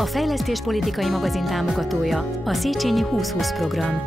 A Fejlesztés Politikai Magazin támogatója a Széchenyi 2020 program.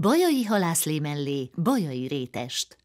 Bajai halászlé mellé bajai rétest.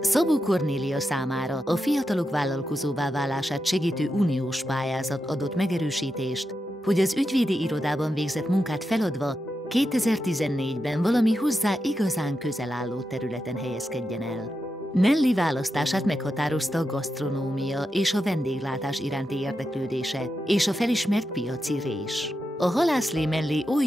Szabó Kornélia számára a fiatalok vállalkozóvá válását segítő uniós pályázat adott megerősítést, hogy az ügyvédi irodában végzett munkát feladva 2014-ben valami hozzá igazán közel álló területen helyezkedjen el. Nelly választását meghatározta a gasztronómia és a vendéglátás iránti érdeklődése és a felismert piaci rés. A halászlé mellé oly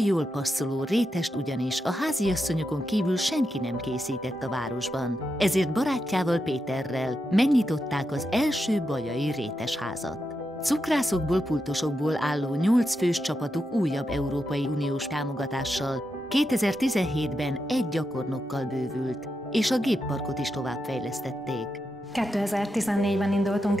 jól passzoló rétest ugyanis a háziasszonyokon kívül senki nem készített a városban, ezért barátjával Péterrel megnyitották az első bajai rétesházat. Cukrászokból, pultosokból álló nyolc fős csapatuk újabb Európai Uniós támogatással 2017-ben egy gyakornokkal bővült, és a gépparkot is továbbfejlesztették. 2014-ben indultunk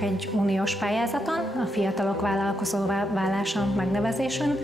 egy uniós pályázaton, a Fiatalok Vállalkozóvá Válása megnevezésön,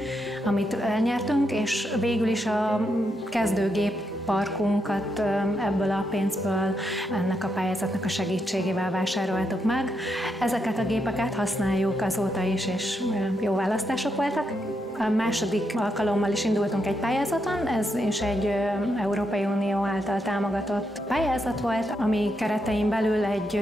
amit elnyertünk, és végül is a kezdőgép parkunkat ebből a pénzből ennek a pályázatnak a segítségével vásároltuk meg. Ezeket a gépeket használjuk azóta is, és jó választások voltak. A második alkalommal is indultunk egy pályázaton, ez is egy Európai Unió által támogatott pályázat volt, ami keretein belül egy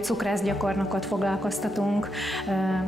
cukrászgyakornokot foglalkoztatunk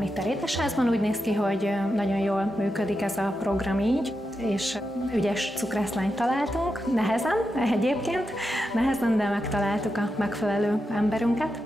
itt a Rétesházban. Úgy néz ki, hogy nagyon jól működik ez a program így és ügyes cukrászlányt találtunk, nehezen egyébként, nehezen, de megtaláltuk a megfelelő emberünket.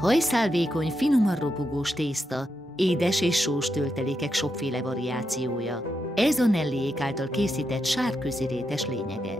Hajszálvékony, finoman robogós tészta, édes és sós töltelékek sokféle variációja. Ez a Nelliék által készített sárközirétes lényege.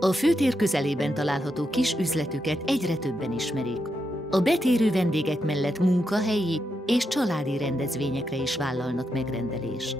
A főtér közelében található kis üzletüket egyre többen ismerik. A betérő vendégek mellett munkahelyi és családi rendezvényekre is vállalnak megrendelést.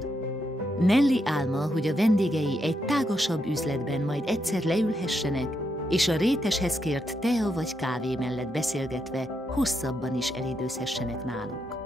Nelly álma, hogy a vendégei egy tágasabb üzletben majd egyszer leülhessenek, és a réteshez kért tea vagy kávé mellett beszélgetve hosszabban is elidőzhessenek náluk.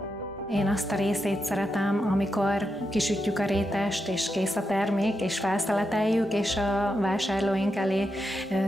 Én azt a részét szeretem, amikor kisütjük a rétest, és kész a termék, és felszeleteljük, és a vásárlóink elé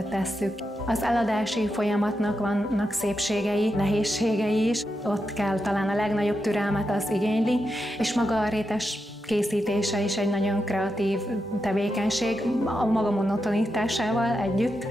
tesszük. Az eladási folyamatnak vannak szépségei, nehézségei is. Ott kell talán a legnagyobb türelmet az igényli, és maga a rétes készítése is egy nagyon kreatív tevékenység, a maga monotonításával együtt,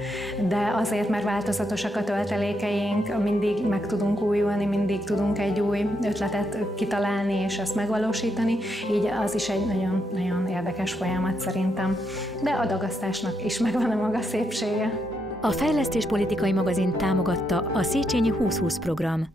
de azért, mert változatosak a töltelékeink, mindig meg tudunk újulni, mindig tudunk egy új ötletet kitalálni és ezt megvalósítani, így az is egy nagyon, nagyon érdekes folyamat szerintem. De a dagasztásnak is megvan a maga szépsége. A Fejlesztés Politikai Magazin támogatta a Széchenyi 2020 program.